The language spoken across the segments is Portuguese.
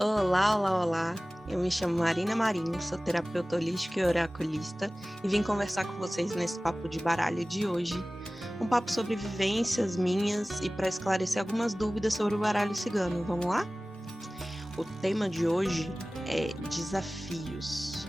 Olá, olá, olá. Eu me chamo Marina Marinho, sou terapeuta holística e oraculista e vim conversar com vocês nesse papo de baralho de hoje. Um papo sobre vivências minhas e para esclarecer algumas dúvidas sobre o baralho cigano. Vamos lá? O tema de hoje é desafios.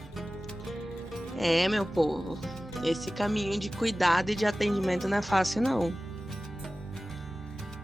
É, meu povo, esse caminho de cuidado e de atendimento não é fácil, não.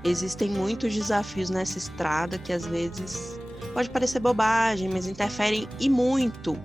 Existem muitos desafios nessa estrada que às vezes pode parecer bobagem, mas interferem e muito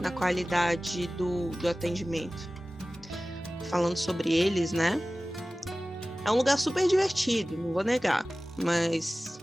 na qualidade do, do atendimento. Falando sobre eles, né? É um lugar super divertido, não vou negar, mas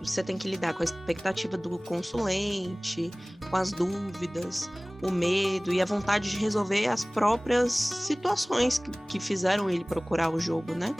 você tem que lidar com a expectativa do consulente, com as dúvidas, o medo e a vontade de resolver as próprias situações que, que fizeram ele procurar o jogo, né?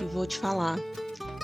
E vou te falar,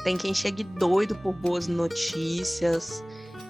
tem quem chegue doido por boas notícias,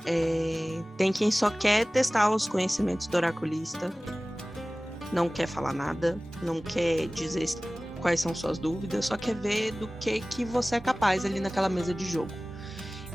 é, tem quem só quer testar os conhecimentos do oraculista, não quer falar nada, não quer dizer quais são suas dúvidas, só quer ver do que que você é capaz ali naquela mesa de jogo.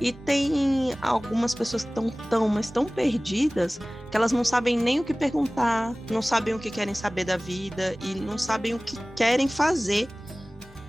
E tem algumas pessoas que estão tão, mas tão perdidas que elas não sabem nem o que perguntar, não sabem o que querem saber da vida e não sabem o que querem fazer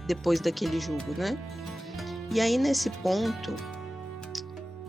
depois daquele jogo, né? E aí, nesse ponto,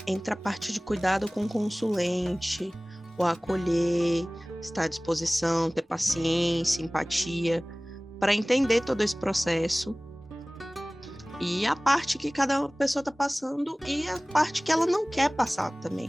entra a parte de cuidado com o consulente, o acolher, estar à disposição, ter paciência, empatia, para entender todo esse processo. E a parte que cada pessoa está passando e a parte que ela não quer passar também.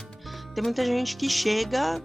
Tem muita gente que chega,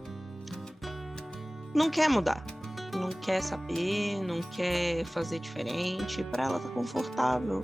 não quer mudar, não quer saber, não quer fazer diferente, para ela tá confortável.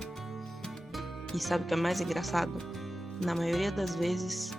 E sabe o que é mais engraçado? Na maioria das vezes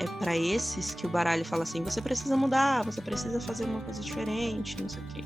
é para esses que o baralho fala assim: você precisa mudar, você precisa fazer uma coisa diferente, não sei o quê.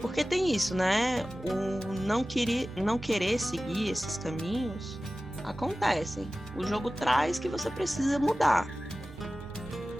Porque tem isso, né? O não querer, não querer seguir esses caminhos acontecem. O jogo traz que você precisa mudar.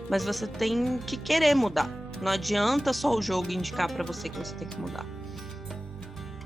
Mas você tem que querer mudar. Não adianta só o jogo indicar para você que você tem que mudar.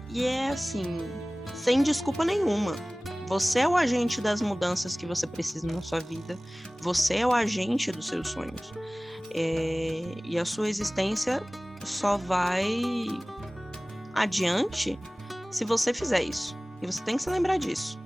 E é assim, sem desculpa nenhuma. Você é o agente das mudanças que você precisa na sua vida. Você é o agente dos seus sonhos. É... E a sua existência só vai adiante se você fizer isso. E você tem que se lembrar disso.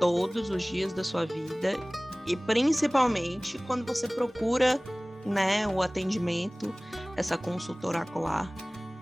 Todos os dias da sua vida e principalmente quando você procura, né, o atendimento, essa consulta oracular,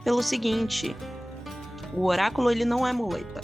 pelo seguinte, o oráculo ele não é muleta.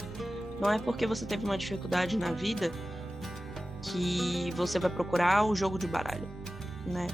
Não é porque você teve uma dificuldade na vida que você vai procurar o jogo de baralho, né?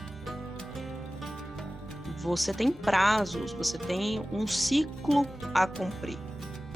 Você tem prazos, você tem um ciclo a cumprir,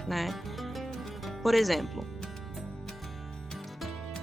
né? Por exemplo,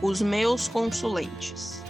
os meus consulentes.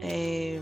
É,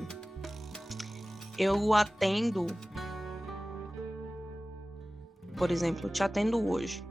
eu atendo por exemplo, te atendo hoje.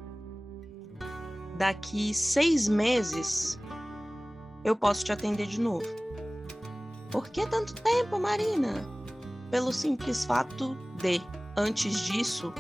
Daqui seis meses eu posso te atender de novo. Por que tanto tempo, Marina? Pelo simples fato de, antes disso,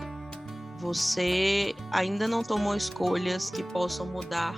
você ainda não tomou escolhas que possam mudar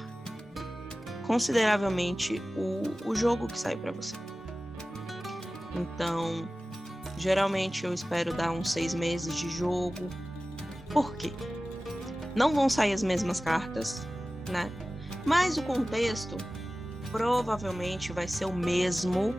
consideravelmente o, o jogo que sai para você. Então, geralmente eu espero dar uns seis meses de jogo, por quê? Não vão sair as mesmas cartas, né? Mas o contexto provavelmente vai ser o mesmo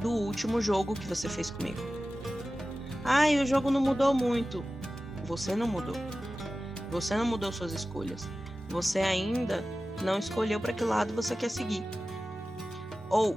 do último jogo que você fez comigo. Ah, e o jogo não mudou muito. Você não mudou. Você não mudou suas escolhas. Você ainda não escolheu para que lado você quer seguir. Ou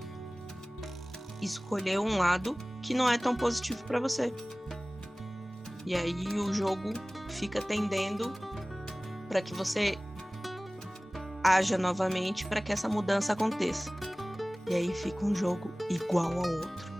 escolheu um lado que não é tão positivo para você. E aí o jogo fica tendendo para que você haja novamente para que essa mudança aconteça. E aí fica um jogo igual ao outro.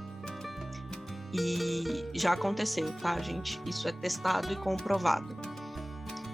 E já aconteceu, tá, gente? Isso é testado e comprovado.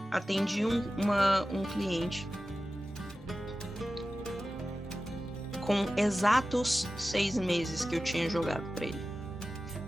Atendi um, uma, um cliente com exatos seis meses que eu tinha jogado para ele.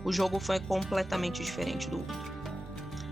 O jogo foi completamente diferente do outro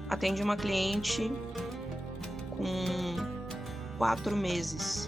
atendi uma cliente com quatro meses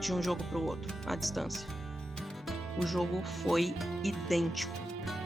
de um jogo para o outro, à distância. O jogo foi idêntico.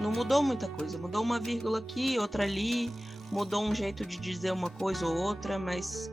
Não mudou muita coisa, mudou uma vírgula aqui, outra ali, mudou um jeito de dizer uma coisa ou outra, mas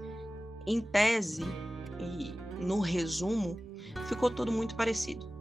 em tese e no resumo, ficou tudo muito parecido.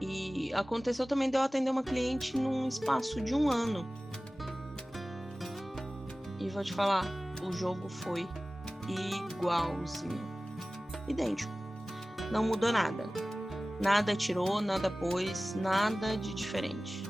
E aconteceu também de eu atender uma cliente num espaço de um ano. E vou te falar, o jogo foi igualzinho. Idêntico. Não mudou nada. Nada tirou, nada pôs, nada de diferente.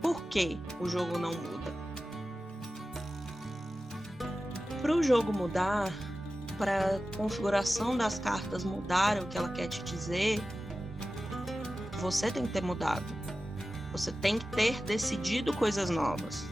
Por que o jogo não muda? Para o jogo mudar, para a configuração das cartas mudar o que ela quer te dizer, você tem que ter mudado. Você tem que ter decidido coisas novas.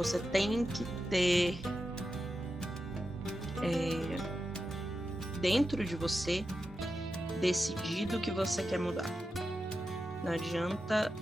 Você tem que ter é, dentro de você decidido o que você quer mudar. Não adianta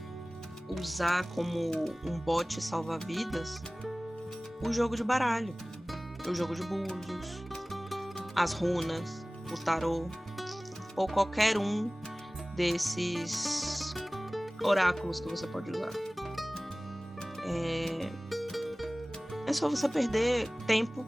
usar como um bote salva-vidas o jogo de baralho, o jogo de búzios, as runas, o tarô, ou qualquer um desses oráculos que você pode usar. É, é só você perder tempo,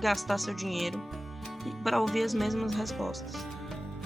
gastar seu dinheiro para ouvir as mesmas respostas.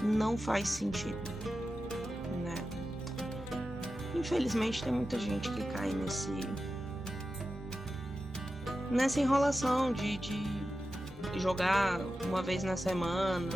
Não faz sentido, né? Infelizmente tem muita gente que cai nesse nessa enrolação de, de jogar uma vez na semana,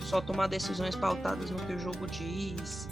só tomar decisões pautadas no que o jogo diz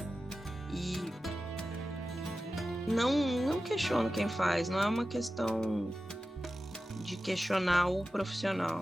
e não não questiono quem faz, não é uma questão de questionar o profissional,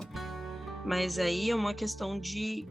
mas aí é uma questão de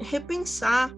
repensar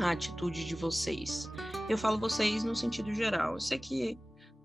a atitude de vocês. Eu falo vocês no sentido geral. Eu sei que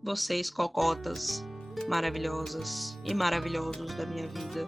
vocês, cocotas, maravilhosas e maravilhosos da minha vida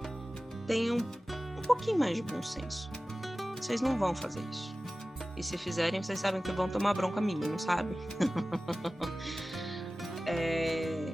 tenham um pouquinho mais de bom senso. Vocês não vão fazer isso. E se fizerem, vocês sabem que vão tomar bronca minha, não sabe? é...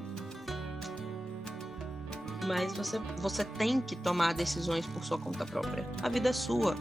Mas você, você tem que tomar decisões por sua conta própria. A vida é sua.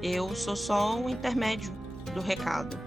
Eu sou só um intermédio do recado.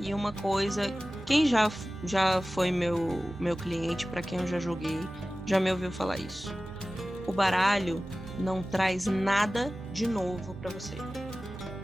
E uma coisa quem já, já foi meu, meu cliente, para quem eu já joguei, já me ouviu falar isso. O baralho não traz nada de novo para você.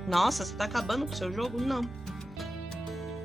Nossa, você tá acabando com o seu jogo? Não.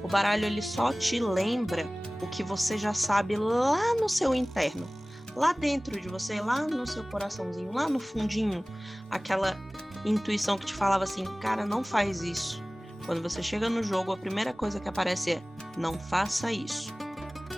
O baralho ele só te lembra o que você já sabe lá no seu interno, lá dentro de você, lá no seu coraçãozinho, lá no fundinho, aquela intuição que te falava assim, cara, não faz isso. Quando você chega no jogo, a primeira coisa que aparece é não faça isso.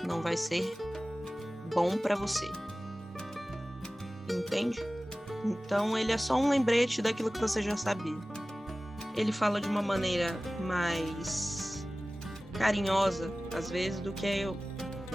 Não vai ser bom para você. Entende? Então ele é só um lembrete daquilo que você já sabia. Ele fala de uma maneira mais carinhosa, às vezes, do que eu,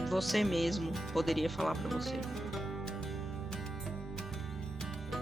você mesmo poderia falar para você.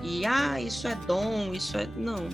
E ah, isso é dom, isso é. Não.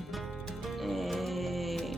É...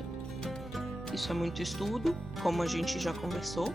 Isso é muito estudo, como a gente já conversou.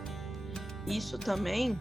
Isso também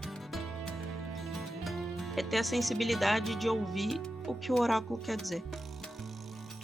é ter a sensibilidade de ouvir o que o oráculo quer dizer.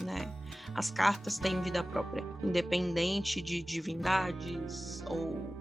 Né? As cartas têm vida própria, independente de divindades ou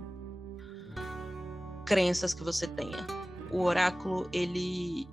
crenças que você tenha. O oráculo ele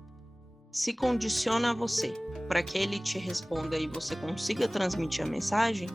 se condiciona a você para que ele te responda e você consiga transmitir a mensagem,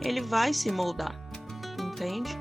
ele vai se moldar, entende?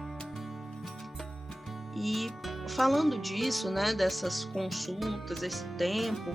E falando disso, né, dessas consultas, esse tempo,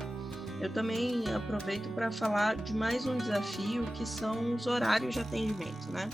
eu também aproveito para falar de mais um desafio que são os horários de atendimento, né?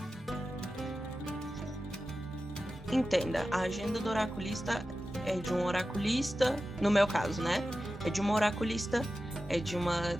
Entenda, a agenda do oraculista é de um oraculista, no meu caso, né? É de uma oraculista, é de uma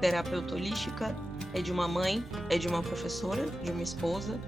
terapeuta holística, é de uma mãe, é de uma professora, de uma esposa,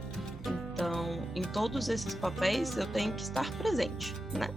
então, em todos esses papéis eu tenho que estar presente, né?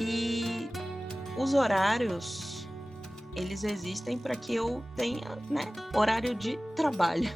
E os horários eles existem para que eu tenha, né, horário de trabalho.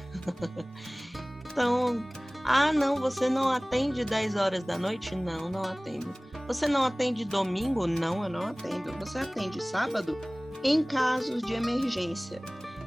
então, ah, não, você não atende 10 horas da noite? Não, não atendo. Você não atende domingo? Não, eu não atendo. Você atende sábado? Em casos de emergência,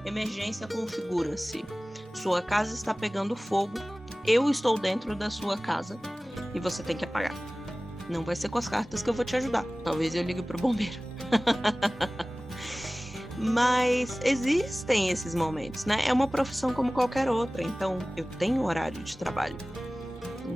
emergência configura-se: sua casa está pegando fogo, eu estou dentro da sua casa e você tem que apagar. Não vai ser com as cartas que eu vou te ajudar. Talvez eu ligue pro bombeiro. Mas existem esses momentos, né? É uma profissão como qualquer outra, então eu tenho horário de trabalho.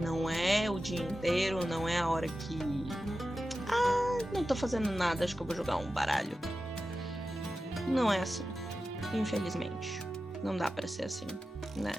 Não é o dia inteiro, não é a hora que. Ah, não tô fazendo nada, acho que eu vou jogar um baralho. Não é assim. Infelizmente. Não dá para ser assim, né?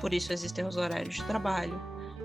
Por isso existem os horários de trabalho,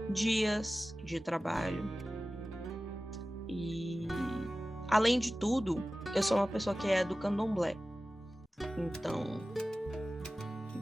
dias de trabalho. E além de tudo, eu sou uma pessoa que é do candomblé. Então,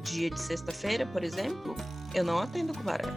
dia de sexta-feira, por exemplo, eu não atendo baralho.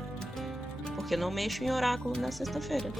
Porque eu não mexo em oráculo na sexta-feira.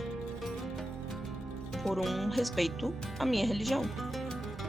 Por um respeito à minha religião.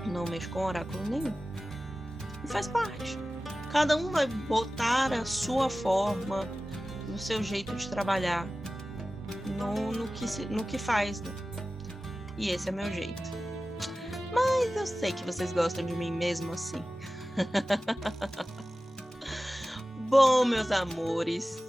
Não mexo com oráculo nenhum. E faz parte. Cada um vai botar a sua forma, no seu jeito de trabalhar, no, no, que, no que faz. Né? E esse é meu jeito. Mas eu sei que vocês gostam de mim mesmo assim. Bom, meus amores,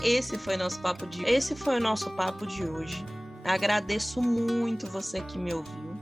esse foi nosso papo de esse foi o nosso papo de hoje. Agradeço muito você que me ouviu.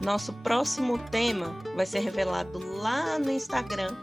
Nosso próximo tema vai ser revelado lá no Instagram.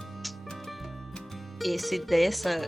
Esse dessa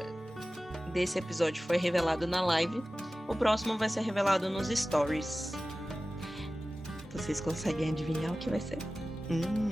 desse episódio foi revelado na live. O próximo vai ser revelado nos stories. Vocês conseguem adivinhar o que vai ser? Hum,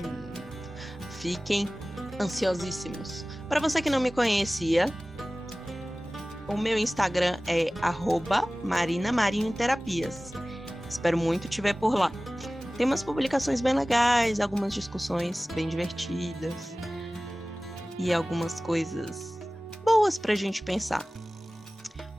fiquem ansiosíssimos. Para você que não me conhecia, o meu Instagram é @marinamarinhoterapias. Espero muito te ver por lá. Tem umas publicações bem legais, algumas discussões bem divertidas e algumas coisas boas pra gente pensar.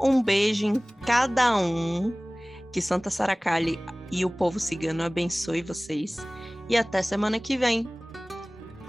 Um beijo em cada um. Que Santa Saracali e o povo cigano abençoe vocês. E até semana que vem.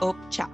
Oh, tchau.